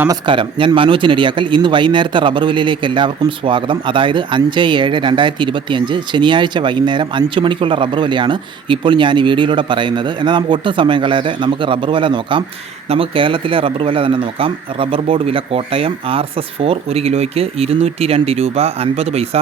നമസ്കാരം. ഞാൻ മനോജ് നെടിയാക്കൽ. ഇന്ന് വൈകുന്നേരത്തെ റബ്ബർ വിലയിലേക്ക് എല്ലാവർക്കും സ്വാഗതം. അതായത് അഞ്ച് ഏഴ് രണ്ടായിരത്തി ഇരുപത്തിയഞ്ച് ശനിയാഴ്ച വൈകുന്നേരം അഞ്ച് മണിക്കുള്ള റബ്ബർ വിലയാണ് ഇപ്പോൾ ഞാൻ ഈ വീഡിയോയിലൂടെ പറയുന്നത്. എന്നാൽ നമുക്ക് ഒട്ടും സമയം കളയാതെ നമുക്ക് റബ്ബർ വില നോക്കാം. നമുക്ക് കേരളത്തിലെ റബ്ബർ വില തന്നെ നോക്കാം. റബ്ബർ ബോർഡ് വില Kottayam R S S four ഒരു കിലോയ്ക്ക് ഇരുന്നൂറ്റി രണ്ട് രൂപ അൻപത് പൈസ.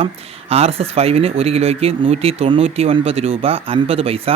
ആർ എസ് എസ് ഫൈവിന് ഒരു കിലോയ്ക്ക് നൂറ്റി തൊണ്ണൂറ്റി ഒൻപത് രൂപ അൻപത് പൈസ.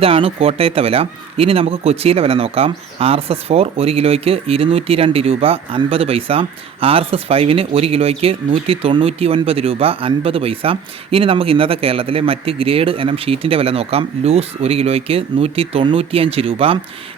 ഇതാണ് കോട്ടയത്തെ വില. ഇനി നമുക്ക് കൊച്ചിയിലെ വില നോക്കാം. ആർ എസ് എസ് ഫോർ ഒരു കിലോയ്ക്ക് ഇരുന്നൂറ്റി രണ്ട് രൂപ അൻപത് പൈസ. ആർ എസ് എസ് ഫൈവിന് ഒരു കിലോയ്ക്ക് നൂറ്റി തൊണ്ണൂറ്റി ഒൻപത് രൂപ അൻപത് പൈസ. ഇനി നമുക്ക് ഇന്നത്തെ കേരളത്തിലെ മറ്റ് ഗ്രേഡ് എനം ഷീറ്റിന്റെ വില നോക്കാം. ലൂസ് ഒരു കിലോയ്ക്ക് നൂറ്റി തൊണ്ണൂറ്റിയഞ്ച് രൂപ.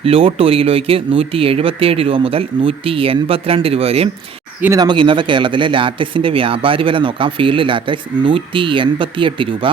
ലോട്ട് ഒരു കിലോയ്ക്ക് നൂറ്റി എഴുപത്തിയേഴ് രൂപ മുതൽ നൂറ്റി എൺപത്തിരണ്ട് രൂപ വരെയും ഇനി നമുക്ക് ഇന്നത്തെ കേരളത്തിലെ ലാറ്റക്സിന്റെ വ്യാപാരി വില നോക്കാം. ഫീൽഡ് ലാറ്റക്സ് നൂറ്റി എൺപത്തിയെട്ട് രൂപ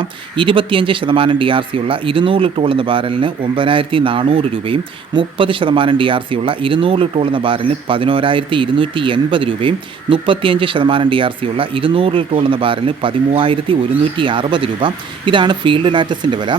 ഇരുപത്തിയഞ്ച് ശതമാനം ഡി ആർ സി ഉള്ള ഇരുന്നൂറ് ലിറ്റർ ബാരലിന് ഒമ്പതിനായിരത്തി നാനൂറ് രൂപയും മുപ്പത് ശതമാനം ഡി ആർ സി ഉള്ള ഇരുന്നൂറ് ലിറ്റർ ബാരലിന് പതിനോരായിരത്തി ഇരുന്നൂറ്റി എൺപത് രൂപയും മുപ്പത്തിയഞ്ച് ശതമാനം ഡി ആർ സി ഉള്ള ഇരുന്നൂറ് ലിറ്റർ ബാരലിന് പതിമൂവായിരത്തി ഒരുന്നൂറ്റി അറുപത് രൂപ. ഇതാണ് ഫീൽഡ് ലാറ്റക്സിന്റെ വില.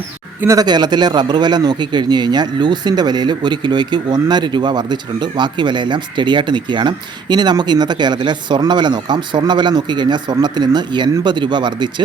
ഇന്നത്തെ കേരളത്തിലെ റബ്ബർ വില നോക്കിക്കഴിഞ്ഞ് കഴിഞ്ഞാൽ ലൂസിന്റെ വിലയിൽ ഒരു കിലോയ്ക്ക് ഒന്നര രൂപ വർദ്ധിച്ചിട്ടുണ്ട്. ബാക്കി വിലയെല്ലാം സ്റ്റഡിയായിട്ട് നിൽക്കുകയാണ്. ഇനി നമുക്ക് ഇന്നത്തെ കേരളത്തിലെ സ്വർണ വില നോക്കാം. സ്വർണ വില നോക്കിക്കഴിഞ്ഞാൽ സ്വർണത്തിൽ നിന്ന് എൺപത് രൂപ വർദ്ധിച്ച്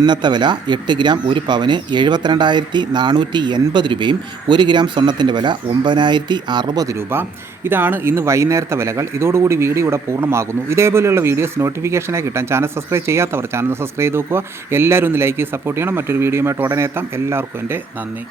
ഇന്നത്തെ വില എട്ട് ഗ്രാം ഒരു പവന് എഴുപത്തിരണ്ടായിരത്തി നാനൂറ്റി എൺപത് രൂപയും ഒരു ഗ്രാം സ്വർണത്തിന്റെ വില ഒമ്പതിനായിരത്തി അറുപത് രൂപ. ഇതാണ് ഇന്ന് വൈകുന്നേരത്തെ വിലകൾ. ഇതോടുകൂടി വീഡിയോ ഇവിടെ പൂർണമാകുന്നു. ഇതേപോലെയുള്ള വീഡിയോസ് നോട്ടിഫിക്കേഷനായി കിട്ടാൻ ചാനൽ സബ്സ്ക്രൈബ് ചെയ്യാത്തവർ ചാനൽ സബ്സ്ക്രൈബ് ചെയ്ത് നോക്കുക. എല്ലാവരും ഒന്ന് ലൈക്ക് സപ്പോർട്ട് ചെയ്യണം. മറ്റൊരു വീഡിയോയുമായിട്ട് ഉടനെ എത്താം. എല്ലാവർക്കും എന്റെ നന്ദി.